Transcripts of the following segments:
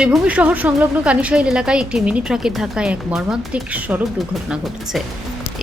শ্রীভূমি শহর সংলগ্ন কানিশাইল এলাকায় একটি মিনি ট্রাকের ধাক্কায় এক মর্মান্তিক সড়ক দুর্ঘটনা ঘটেছে।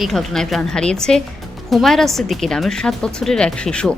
এই ঘটনায় প্রাণ হারিয়েছে হুমায়রা সিদ্দিকী নামের সাত বছরের এক শিশু।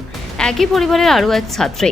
একই পরিবারের আরও এক ছাত্রী।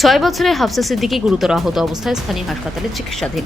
ছয় বছরের হাফসা সিদ্দিকী গুরুতর আহত অবস্থায় স্থানীয় হাসপাতালে চিকিৎসাধীন।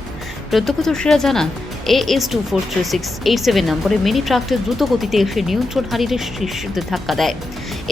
প্রত্যক্ষদর্শীরা জানান A S two four three six eight seven নম্বরে মিনি ট্রাকটি দ্রুত গতিতে এসে নিয়ন্ত্রণ হারিয়ে শিশুদের ধাক্কা দেয়।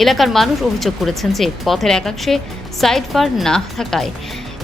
এলাকার মানুষ অভিযোগ করেছেন যে পথের একাংশে সাইড পার না থাকায়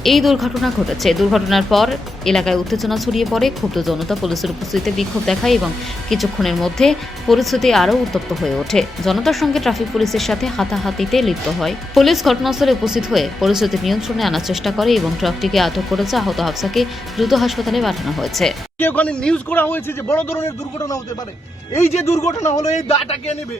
এই দুর্ঘটনা ঘটেছে। দুর্ঘটনার পর এলাকায় উত্তেজনা ছড়িয়ে পড়ে। ক্ষুব্ধ জনতা পুলিশের উপস্থিতিতে বিক্ষোভ দেখায় এবং কিছুক্ষণের মধ্যে পরিস্থিতি আরও উত্তপ্ত হয়ে ওঠে। জনতার সঙ্গে ট্রাফিক পুলিশের সাথে হাতাহাতিতে লিপ্ত হয়। পুলিশ ঘটনাস্থলে উপস্থিত হয়ে পরিস্থিতি নিয়ন্ত্রণে আনার চেষ্টা করে এবং ট্রাকটিকে আটক করেছে আহত হাফসাকে দ্রুত হাসপাতালে পাঠানো হয়েছে। ওখানে নিউজ করা হয়েছে যে বড় ধরনের দুর্ঘটনা হতে পারে। এই যে দুর্ঘটনা হলো, এই দাটা কে নেবে?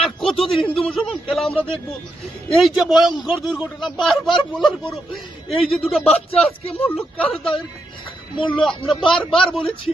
আর কতদিন হিন্দু মুসলমান খেলা আমরা দেখব? এই যে ভয়ঙ্কর দুর্ঘটনা, বারবার বলার পরও এই যে দুটো বাচ্চা আজকে মরলো, কার দায়ের? মরলো আমরা বারবার বলেছি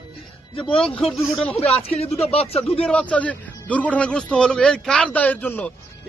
যে ভয়ঙ্কর দুর্ঘটনা হবে। আজকে যে দুটো বাচ্চা দুধের বাচ্চা যে দুর্ঘটনাগ্রস্ত হলো এই কার দায়ের জন্য?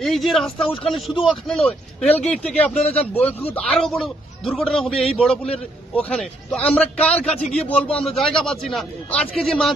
এই যে রাস্তা ওখানে শুধু ওখানে নয় রেলগেট থেকে আপনারা যান ভয়ঙ্কর আরও বড় দুর্ঘটনা হবে এই বড় পুলের ওখানে। তো আমরা কার কাছে গিয়ে বলব আমরা জায়গা পাচ্ছি না। আজকে যে মা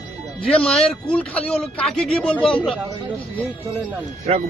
যে মায়ের কুল খালি হলো কাকে গিয়ে বলব আমরা?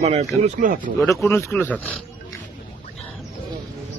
মানে কোন স্কুলের ছাত্র? ওটা কোন স্কুলের ছাত্র?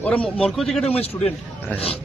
ওরা মরকজ একাডেমি স্টুডেন্ট। আচ্ছা।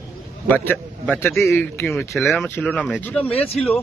বাচ্চা বাচ্চাটি কি ছেলে আমার ছিল না মেয়ে ছিল? দুটো মেয়ে ছিল।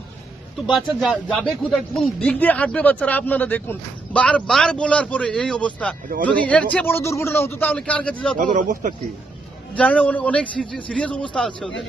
তো বাচ্চা যা- যাবে কোথায়? কোন দিক দিয়ে হাঁটবে বাচ্চারা? আপনারা দেখুন। বারবার বলার পরে এই অবস্থা। যদি এর চেয়ে বড় দুর্ঘটনা হতো তাহলে কার কাছে যেতে ওদের অবস্থা কি? জানেন অনেক- সিরিয়াস অবস্থা আছে ওদের।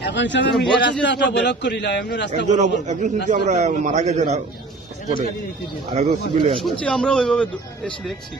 এখন সবাই ওরা যে রাস্তাটা ব্লক করিলাম এমনি রাস্তা একজন অব- একজন শুনছি আমরা মারা গেছে না স্পটে আর একজন সিভিলে আছে। শুনছি আমরা ওইভাবে দু- এসে দেখছি।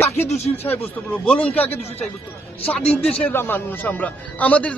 কাকে দোষী সাব্যস্ত করব বলুন কাকে দোষী সাব্যস্ত স্বাধীন দেশের মানুষ আমরা। আমাদের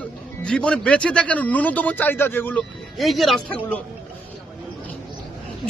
জীবনে বেঁচে থাকার ন্যূনতম চাহিদা যেগুলো, এই যে রাস্তাগুলো।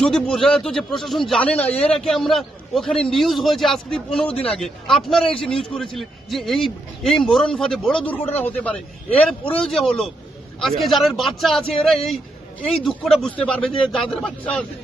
যদি বোঝা যেত যে প্রশাসন জানে না, এর আগে আমরা ওখানে নিউজ হয়েছে আজ থেকে পনেরো দিন আগে। আপনারা এসে নিউজ করেছিলেন যে এই এই মরণ ফাঁদে বড় দুর্ঘটনা হতে পারে। এর পরেও যে হলো, আজকে যাদের বাচ্চা আছে, এরা এই এই দুঃখটা বুঝতে পারবে যে যাদের বাচ্চা আছে।